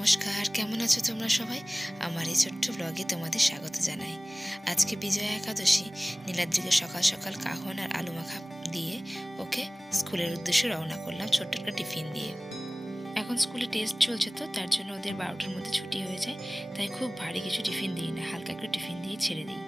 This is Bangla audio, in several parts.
নমস্কার, কেমন আছো তোমরা সবাই? আমার এই ছোট্ট ব্লগে তোমাদের স্বাগত জানাই। আজকে বিজয়া একাদশী, নীলাদ্রিকে সকাল সকাল কাহন আর আলু মাখা দিয়ে ওকে স্কুলের উদ্দেশ্যে রওনা করলাম ছোট্ট একটা টিফিন দিয়ে। এখন স্কুলে টেস্ট চলছে তো, তার জন্য ওদের বারোটার মধ্যে ছুটি হয়ে যায়, তাই খুব ভারী কিছু টিফিন দিই না, হালকা একটু টিফিন দিয়ে ছেড়ে দিই।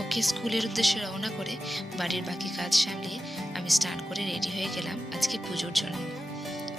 ওকে স্কুলের উদ্দেশ্যে রওনা করে বাড়ির বাকি কাজ সামলিয়ে আমি স্নান করে রেডি হয়ে গেলাম আজকে পুজোর জন্য।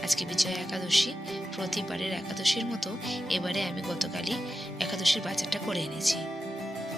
আজকে বিজয়া একাদশী, প্রতিবারের একাদশীর মতো এবারে আমি গতকালই একাদশীর বাজারটা করে এনেছি।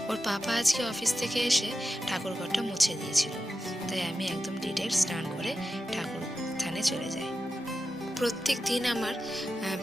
ওর পাপা আজকে অফিস থেকে এসে ঠাকুর ঘরটা মুছে দিয়েছিল। তাই আমি একদম ডিরেক্ট স্নান করে ঠাকুর স্থানে চলে যাই। প্রত্যেক দিন আমার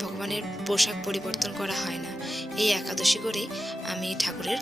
ভগবানের পোশাক পরিবর্তন করা হয় না। এই একাদশী করেই আমি ঠাকুরের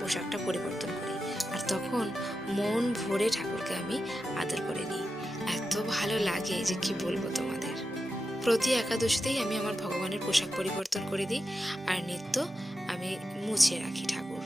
পোশাকটা পরিবর্তন করি। আর তখন মন ভরে ঠাকুরকে আমি আদর করে নিই। এত ভালো লাগে যে কি বলব তোমাদের। প্রতি একাদশীতেই আমি আমার ভগবানের পোশাক পরিবর্তন করে দিই, আর নিত্য আমি মুছে রাখি ঠাকুর।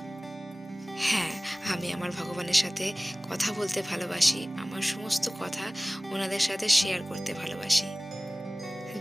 হ্যাঁ আমি আমার ভগবানের সাথে কথা বলতে ভালোবাসি, আমার সমস্ত কথা ওনাদের সাথে শেয়ার করতে ভালোবাসি।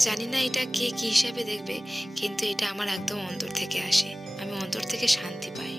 জানি না এটা কে কী হিসাবে দেখবে, কিন্তু এটা আমার একদম অন্তর থেকে আসে, আমি অন্তর থেকে শান্তি পাই।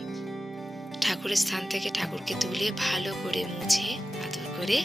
ঠাকুরের স্থান থেকে ঠাকুরকে তুলে ভালো করে মুছে, আদর করে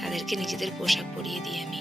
তাদেরকে নিজেদের পোশাক পরিয়ে দিই আমি।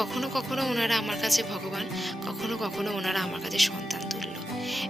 কখনো কখনো ওনারা আমার কাছে ভগবান, কখনো কখনো ওনারা আমার কাছে সন্তান তুল্য।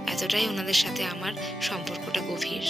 এতটাই ওনাদের সাথে আমার সম্পর্কটা গভীর।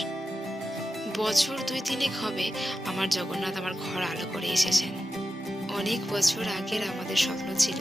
বছর দুই তিনেক হবে আমার জগন্নাথ আমার ঘর আলো করে এসেছেন। অনেক বছর আগের আমাদের স্বপ্ন ছিল,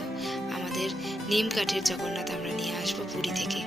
আমাদের নিম কাঠের জগন্নাথ আমরা নিয়ে আসব পুরী থেকে।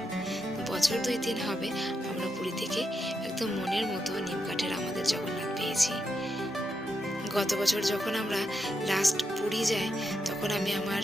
বছর দুই তিন হবে, আমরা পুরী থেকে একদম মনের মতো নিম কাঠের আমাদের জগন্নাথ গত বছর যখন আমরা লাস্ট পুরী যাই, তখন আমি আমার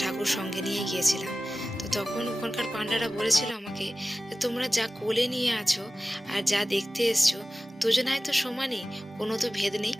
ঠাকুর সঙ্গে নিয়ে গিয়েছিলাম। তো তখন ওখানকার পান্ডারা বলেছিল আমাকে যে, তোমরা যা কোলে নিয়ে আছো আর যা দেখতে এসছো, দুজনায় তো সমানই কোনো তো ভেদ নেই।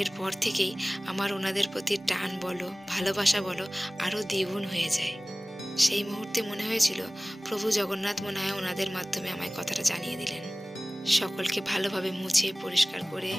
এরপর থেকেই আমার ওনাদের প্রতি টান বলো, ভালোবাসা বলো আরও দ্বিগুণ হয়ে যায়। সেই মুহূর্তে মনে হয়েছিল, প্রভু জগন্নাথ মনে হয় ওনাদের মাধ্যমে আমায় কথাটা জানিয়ে দিলেন। সকলকে ভালোভাবে মুছে পরিষ্কার করে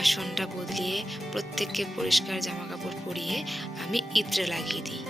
আসনটা বদলিয়ে প্রত্যেককে পরিষ্কার জামা কাপড় পরিয়ে আমি ইত্রে লাগিয়ে দিই।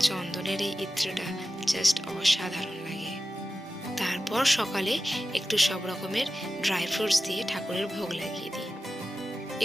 চন্দনের এই ইত্রটা জাস্ট অসাধারণ লাগে। তারপর সকালে একটু সব রকমের ড্রাই ফ্রুটস দিয়ে ঠাকুরের ভোগ লাগিয়ে দিই।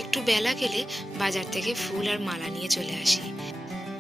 একটু বেলা গেলে বাজার থেকে ফুল আর মালা নিয়ে চলে আসি।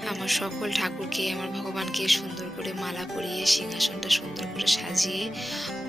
আমার সকল ঠাকুরকে, আমার ভগবানকে সুন্দর করে মালা পরিয়ে, সিংহাসনটা সুন্দর করে সাজিয়ে,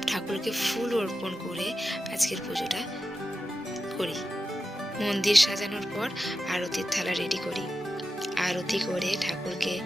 ঠাকুরকে ফুল অর্পণ করে আজকের পুজোটা করি। মন্দির সাজানোর পর আরতির থালা রেডি করি। আরতি করে ঠাকুরকে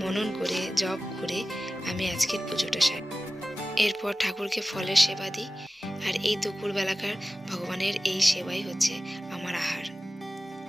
মনন করে, জপ করে আমি আজকের পুজোটা সারি। এরপর ঠাকুরকে ফলের সেবা দিই। আর এই দুপুর বেলাকার ভগবানের এই সেবাই হচ্ছে আমার আহার।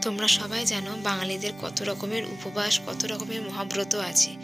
তোমরা সবাই জানো বাঙালিদের কত রকমের উপবাস, কত রকমের মহাব্রত আছে।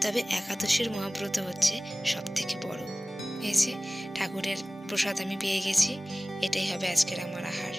তবে একাদশীর মহাব্রত হচ্ছে সব থেকে বড়। এই যে, ঠাকুরের প্রসাদ আমি পেয়ে গেছি। এটাই হবে আজকের আমার আহার।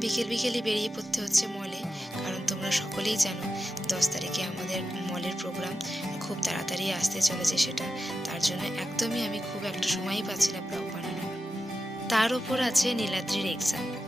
বিকেল বিকেলই বেরিয়ে পড়তে হচ্ছে মলে। কারণ তোমরা সকলেই জানো, দশ তারিখে আমাদের মলের প্রোগ্রাম খুব তাড়াতাড়ি আসতে চলেছে সেটা। তার জন্য একদমই আমি খুব একটা সময়ই পাচ্ছি না ব্লগ বানানোর তার উপর আছে নীলাদ্রির এক্সাম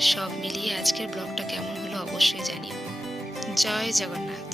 সব মিলিয়ে আজকের ব্লগটা কেমন হলো অবশ্যই জানিও। জয় জগন্নাথ।